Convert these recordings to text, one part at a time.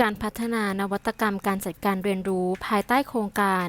การพัฒนานวัตกรรมการจัดการเรียนรู้ภายใต้โครงการ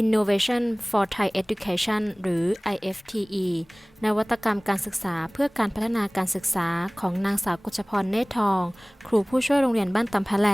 Innovation for Thai Education หรือ IFTE นวัตกรรมการศึกษาเพื่อการพัฒนาการศึกษาของนางสาวกุชพรเนตทอง ครูผู้ช่วยโรงเรียนบ้านตำพะแล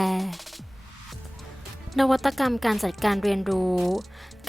นวัตกรรมการจัดการเรียนรู้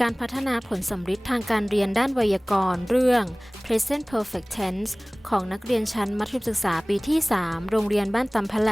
การพัฒนาผลสำฤทธิ์ทางการเรียนด้านไวยากรณ์เรื่อง Present Perfect Tense ของนักเรียนชั้นมัธยมศึกษาปีที่ 3 โรงเรียนบ้านตำพะแล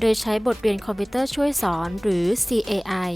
โดยใช้บทเรียนคอมพิวเตอร์ช่วยสอนหรือ CAI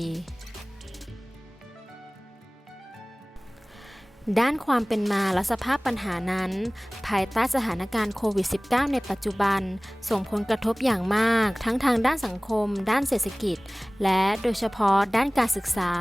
ด้านความเป็นมาและสภาพปัญหานั้น ภายใต้สถานการณ์โควิด -19 ในปัจจุบัน ส่งผลกระทบอย่างมาก ทั้งทางด้านสังคม ด้านเศรษฐกิจ และโดยเฉพาะด้านการศึกษา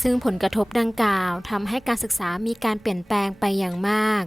ซึ่งผลกระทบดังกล่าวทำให้การศึกษามีการเปลี่ยนแปลงไปอย่างมาก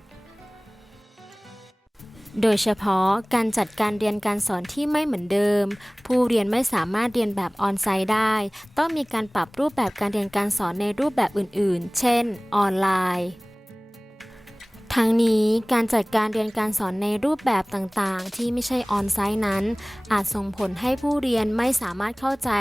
โดยเฉพาะการจัดการเรียนการสอนที่ไม่เหมือนเดิม ผู้เรียนไม่สามารถเรียนแบบออนไซต์ได้ ต้องมีการปรับรูปแบบการเรียนการสอนในรูปแบบอื่น ๆ เช่น ออนไลน์ ทั้งนี้การจัดการเรียนการสอนในรูปแบบต่างๆ ที่ไม่ใช่ออนไซต์นั้น อาจส่งผลให้ผู้เรียนไม่สามารถเข้าใจ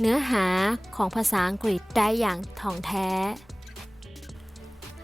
เนื้อหาของภาษาอังกฤษได้อย่างถ่องแท้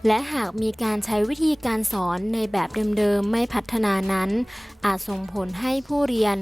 และหากมีการใช้วิธีการสอนในแบบเดิมๆ ไม่พัฒนานั้น อาจส่งผลให้ผู้เรียน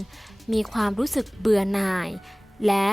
มีความรู้สึกเบื่อหน่าย และ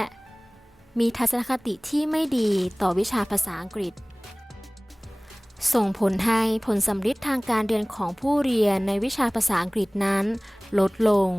มีทัศนคติที่ไม่ดีต่อวิชาภาษาอังกฤษ ส่งผลให้ผลสำฤทธิ์ทางการเรียนของผู้เรียนในวิชาภาษาอังกฤษนั้น ลดลง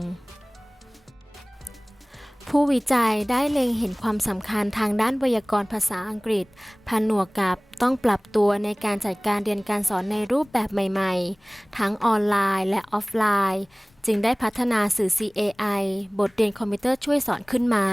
ผู้วิจัยได้เล็งเห็นความสำคัญทางด้านไวยากรณ์ภาษาอังกฤษผนวกกับต้องปรับตัวในการจัดการเรียนการสอนในรูปแบบใหม่ๆ ทั้งออนไลน์และออฟไลน์ จึงได้พัฒนาสื่อ CAI บทเรียนคอมพิวเตอร์ช่วยสอนขึ้นมา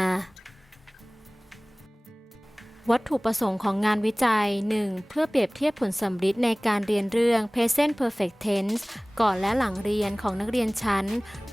วัตถุประสงค์ของงานวิจัย 1. เพื่อเปรียบเทียบผลสำฤทธิ์ในการเรียนเรื่อง Present Perfect Tense ก่อนและหลังเรียนของนักเรียนชั้น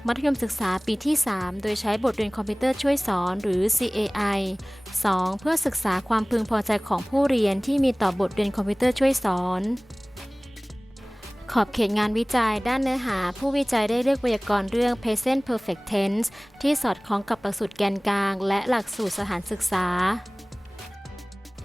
มัธยมศึกษาปีที่ 3 โดยใช้บทเรียนคอมพิวเตอร์ช่วยสอนหรือ CAI 2. เพื่อศึกษาความพึงพอใจของผู้เรียนที่มีต่อบทเรียนคอมพิวเตอร์ช่วยสอน ขอบเขตงานวิจัยด้านเนื้อหา ผู้วิจัยได้เลือกไวยากรณ์เรื่อง Present Perfect Tense ที่สอดคล้องกับหลักสูตรแกนกลาง และหลักสูตรสถานศึกษา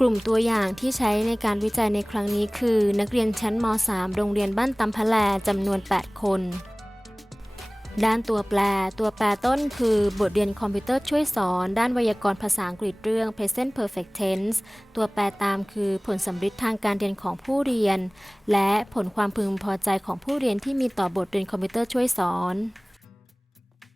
กลุ่มตัวอย่างที่ใช้ในการวิจัยในครั้งนี้คือ นักเรียนชั้นม .3 โรงเรียนบ้านตำพะแลจำนวน 8 คน ด้านตัวแปร ตัวแปรต้นคือ บทเรียนคอมพิวเตอร์ช่วยสอน ด้านไวยากรณ์ภาษาอังกฤษเรื่อง Present Perfect Tense ตัวแปรตามคือผลสำฤทธิ์ทางการเรียนของผู้เรียน และผลความพึงพอใจของผู้เรียนที่มีต่อบทเรียนคอมพิวเตอร์ช่วยสอน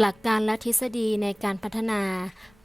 หลักการและทฤษฎีในการพัฒนา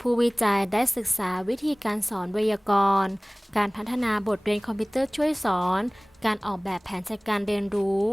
ผู้วิจัยได้ศึกษาวิธีการสอนไวยากรณ์ การพัฒนาบทเรียนคอมพิวเตอร์ช่วยสอน การออกแบบแผนจัดการเรียนรู้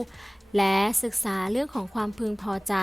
และศึกษาเรื่องของความพึงพอใจ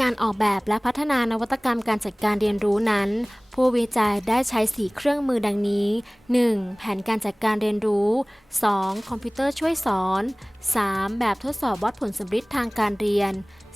การออกแบบและพัฒนานวัตกรรมการจัดการเรียนรู้นั้น ผู้วิจัยได้ใช้สีเครื่องมือดังนี้ 1. แผนการจัดการเรียนรู้ 2. คอมพิวเตอร์ช่วยสอน 3. แบบทดสอบวัดผลสำฤทธิ์ทางการเรียน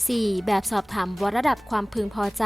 4. แบบสอบถามวัดระดับความพึงพอใจ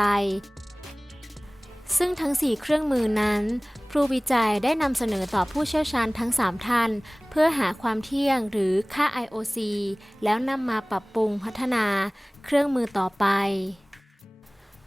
ซึ่งทั้ง 4 เครื่องมือนั้น ผู้วิจัยได้นำเสนอต่อผู้เชี่ยวชาญทั้ง 3 ท่าน เพื่อหาความเที่ยงหรือค่า IOC แล้วนำมาปรับปรุงพัฒนาเครื่องมือต่อไป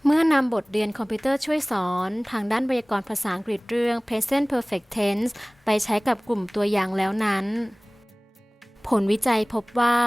เมื่อนำบทเรียนคอมพิวเตอร์ช่วยสอน ทางด้านไวยากรณ์ภาษาอังกฤษเรื่อง Present Perfect Tense ไปใช้กับกลุ่มตัวอย่างแล้วนั้น ผลวิจัยพบว่า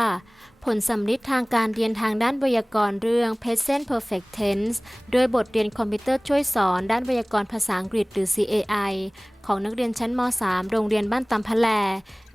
ผลสำลิดทางการเรียนทางด้านไวยากรณ์เรื่อง Present Perfect Tense โดยบทเรียนคอมพิวเตอร์ช่วยสอนด้านไวยากรณ์ภาษาอังกฤษหรือ CAI ของนักเรียนชั้นม .3 โรงเรียนบ้านตำพะแล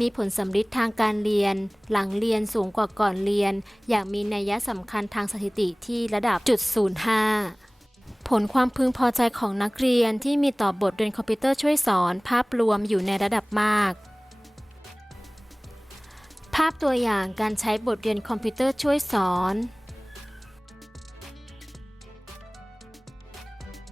มีผลสำลิดทางการเรียน หลังเรียนสูงกว่าก่อนเรียน อย่างมีนัยสำคัญทางสถิติที่ระดับจุด05ผลความพึงพอใจของนักเรียนที่มีต่อบทเรียนคอมพิวเตอร์ช่วยสอนภาพรวมอยู่ในระดับมาก ภาพตัวอย่างการใช้บทเรียนคอมพิวเตอร์ช่วยสอน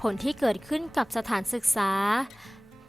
ผลที่เกิดขึ้นกับสถานศึกษา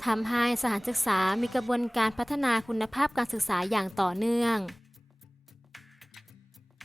ทำให้สถานศึกษามีกระบวนการพัฒนาคุณภาพการศึกษาอย่างต่อเนื่อง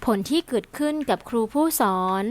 ผลที่เกิดขึ้นกับครูผู้สอน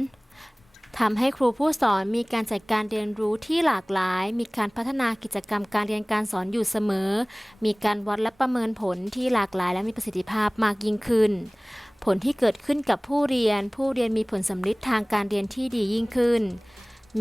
ทำให้ครูผู้สอนมีการจัดการเรียนรู้ที่หลากหลาย มีการพัฒนากิจกรรมการเรียนการสอนอยู่เสมอ มีการวัดและประเมินผลที่หลากหลายและมีประสิทธิภาพมากยิ่งขึ้น ผลที่เกิดขึ้นกับผู้เรียน ผู้เรียนมีผลสำลิดทางการเรียนที่ดียิ่งขึ้น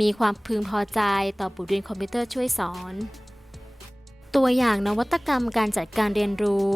มีความพึงพอใจต่อบทเรียนคอมพิวเตอร์ช่วยสอน ตัวอย่างนวัตกรรมการจัดการเรียนรู้